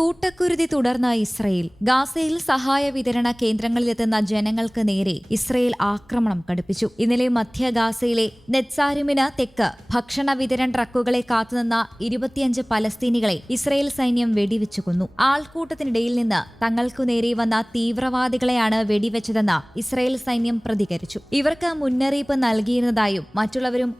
കൂട്ടക്കുരുതി തുടർന്ന ഇസ്രയേൽ. ഗാസയിൽ സഹായ വിതരണ കേന്ദ്രങ്ങളിലെത്തുന്ന ജനങ്ങൾക്ക് നേരെ ഇസ്രയേൽ ആക്രമണം കടുപ്പിച്ചു. ഇന്നലെ മധ്യ ഗാസയിലെ നെത്സാരിമിന് തെക്ക് ഭക്ഷണ വിതരണ ട്രക്കുകളെ കാത്തുനിന്ന ഇരുപത്തിയഞ്ച് പലസ്തീനികളെ ഇസ്രയേൽ സൈന്യം വെടിവെച്ചു കൊന്നു. ആൾക്കൂട്ടത്തിനിടയിൽ നിന്ന് തങ്ങൾക്കു നേരെ വന്ന തീവ്രവാദികളെയാണ് വെടിവെച്ചതെന്ന് ഇസ്രയേൽ സൈന്യം പ്രതികരിച്ചു. ഇവർക്ക് മുന്നറിയിപ്പ് നൽകിയിരുന്നതായും മറ്റുള്ളവരും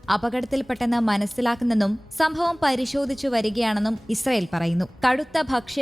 അപകടത്തിൽപ്പെട്ടെന്ന് മനസ്സിലാക്കുന്നെന്നും സംഭവം പരിശോധിച്ചു വരികയാണെന്നും ഇസ്രയേൽ പറയുന്നു. കടുത്ത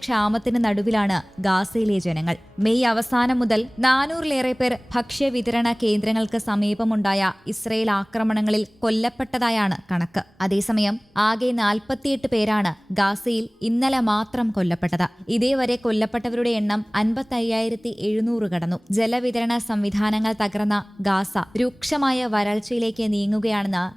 ഭക്ഷ്യക്ഷാമത്തിന് നടുവിലാണ് ഗാസയിലെ ജനങ്ങൾ. മെയ് അവസാനം മുതൽ നാനൂറിലേറെ പേർ ഭക്ഷ്യ വിതരണ കേന്ദ്രങ്ങൾക്ക് സമീപമുണ്ടായ ഇസ്രയേൽ ആക്രമണങ്ങളിൽ കൊല്ലപ്പെട്ടതായാണ് കണക്ക്. അതേസമയം ആകെ നാൽപ്പത്തിയെട്ട് പേരാണ് ഗാസയിൽ ഇന്നലെ മാത്രം കൊല്ലപ്പെട്ടത്. ഇതേവരെ കൊല്ലപ്പെട്ടവരുടെ എണ്ണം അൻപത്തയ്യായിരത്തി എഴുന്നൂറ് കടന്നു. ജലവിതരണ സംവിധാനങ്ങൾ തകർന്ന ഗാസ രൂക്ഷമായ വരൾച്ചയിലേക്ക് നീങ്ങുകയാണെന്ന്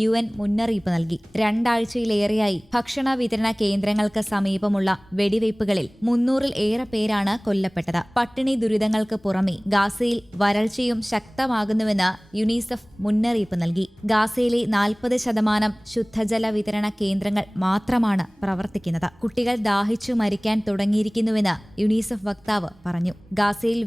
യു എൻ മുന്നറിയിപ്പ് നൽകി. രണ്ടാഴ്ചയിലേറെയായി ഭക്ഷണ വിതരണ കേന്ദ്രങ്ങൾക്ക് സമീപമുള്ള വെടിവയ്പ്പുകളിൽ മുന്നൂറിൽ ഏറെ പേരാണ് കൊല്ലപ്പെട്ടത്. പട്ടിണി ദുരിതങ്ങൾക്ക് പുറമെ ഗാസയിൽ വരൾച്ചയും ശക്തമാകുന്നുവെന്ന് യുനിസെഫ് മുന്നറിയിപ്പ് നൽകി. ഗാസയിലെ നാൽപ്പത് ശതമാനം ശുദ്ധജല വിതരണ കേന്ദ്രങ്ങൾ മാത്രമാണ് പ്രവർത്തിക്കുന്നത്. കുട്ടികൾ ദാഹിച്ചു മരിക്കാൻ തുടങ്ങിയിരിക്കുന്നുവെന്ന് യുനിസെഫ് വക്താവ് പറഞ്ഞു. ഗാസയിൽ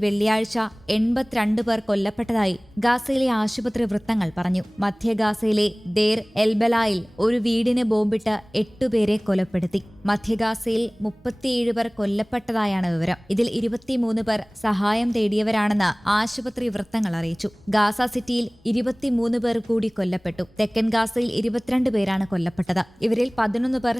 വെള്ളിയാഴ്ച എൺപത്തിരണ്ട് പേർ കൊല്ലപ്പെട്ടതായി ഗാസയിലെ ആശുപത്രി വൃത്തങ്ങൾ പറഞ്ഞു. മധ്യ ഗാസയിലെ ദേർ എൽബലായിൽ ഒരു വീടിന് ബോംബിട്ട് എട്ടുപേരെ കൊലപ്പെടുത്തി. മധ്യഗാസയിൽ മുപ്പത്തിയേഴ് പേർ കൊല്ലപ്പെട്ടതായാണ് വിവരം. ഇതിൽ ഇരുപത്തിമൂന്ന് പേർ സഹായം തേടിയവരാണെന്ന് ആശുപത്രി വൃത്തങ്ങൾ അറിയിച്ചു. ഗാസ സിറ്റിയിൽ ഇരുപത്തിമൂന്ന് പേർ കൂടി കൊല്ലപ്പെട്ടു. തെക്കൻ ഗാസയിൽ ഇരുപത്തിരണ്ട് പേരാണ് കൊല്ലപ്പെട്ടത്. ഇവരിൽ പതിനൊന്ന് പേർ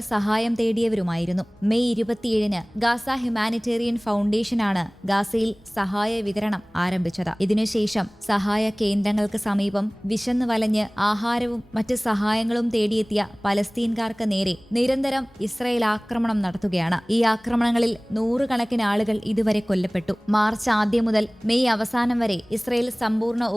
സഹായം തേടിയവരുമായിരുന്നു. മെയ് ഇരുപത്തിയേഴിന് ഗാസ ഹ്യൂമാനിറ്റേറിയൻ ഫൗണ്ടേഷനാണ് ഗാസയിൽ സഹായ വിതരണം ആരംഭിച്ചത്. ഇതിനുശേഷം സഹായ കേന്ദ്രങ്ങൾക്ക് സമീപം വിശന്ന് വലഞ്ഞ് ആഹാരവും മറ്റ് സഹായങ്ങളും തേടിയെത്തിയ പലസ്തീൻകാർക്ക് നേരെ നിരന്തരം ഇസ്രായേൽ ആക്രമണം നടത്തുകയാണ്. ഈ ആക്രമണങ്ങളിൽ നൂറുകണക്കിന് ആളുകൾ ഇതുവരെ കൊല്ലപ്പെട്ടു. മാർച്ച് ആദ്യം മുതൽ മെയ് അവസാനം വരെ ഇസ്രയേൽ സമ്പൂർണ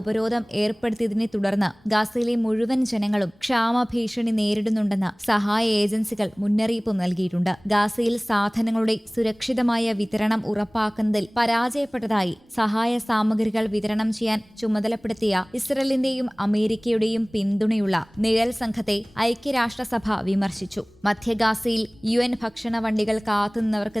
ഉപരോധം ഏർപ്പെടുത്തിയതിനെ തുടർന്ന് ഗാസയിലെ മുഴുവൻ ജനങ്ങളും ക്ഷാമ ഭീഷണി നേരിടുന്നുണ്ടെന്ന് സഹായ ഏജൻസികൾ മുന്നറിയിപ്പ് നൽകിയിട്ടുണ്ട്. ഗാസയിൽ സാധനങ്ങളുടെ സുരക്ഷിതമായ വിതരണം ഉറപ്പാക്കുന്നതിൽ പരാജയപ്പെട്ടതായി സഹായ സാമഗ്രികൾ വിതരണം ചെയ്യാൻ ചുമതലപ്പെടുത്തിയ ഇസ്രയേലിന്റെയും അമേരിക്കയുടെയും പിന്തുണയുള്ള നിഴൽ സംഘത്തെ ഐക്യരാഷ്ട്രസഭ വിമർശിച്ചു. മധ്യഗാസയിൽ യു ഭക്ഷണ വണ്ടികൾ കാത്തുനിന്നവർക്ക്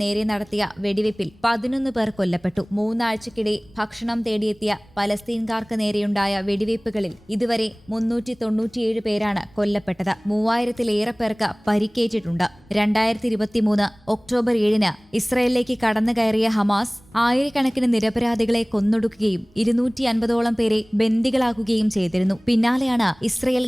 നേരെ നടത്തിയ വെടിവെപ്പിൽ പതിനൊന്ന് പേർ കൊല്ലപ്പെട്ടു. മൂന്നാഴ്ചക്കിടെ ഭക്ഷണം തേടിയെത്തിയ പലസ്തീൻകാർക്ക് നേരെയുണ്ടായ വെടിവെപ്പുകളിൽ ഇതുവരെ മുന്നൂറ്റി തൊണ്ണൂറ്റിയേഴ് പേരാണ് കൊല്ലപ്പെട്ടത്. മൂവായിരത്തിലേറെ പേർക്ക് പരിക്കേറ്റിട്ടുണ്ട്. രണ്ടായിരത്തി ഇരുപത്തിമൂന്ന് ഒക്ടോബർ ഏഴിന് ഇസ്രയേലിലേക്ക് കടന്നു കയറിയ ഹമാസ് ആയിരക്കണക്കിന് നിരപരാധികളെ കൊന്നൊടുക്കുകയും ഇരുന്നൂറ്റി അൻപതോളം പേരെ ബന്ദികളാക്കുകയും ചെയ്തിരുന്നു. പിന്നാലെയാണ് ഇസ്രയേൽ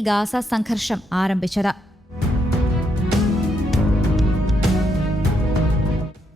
ഗാസ സംഘർഷം ആരംഭിച്ചത്.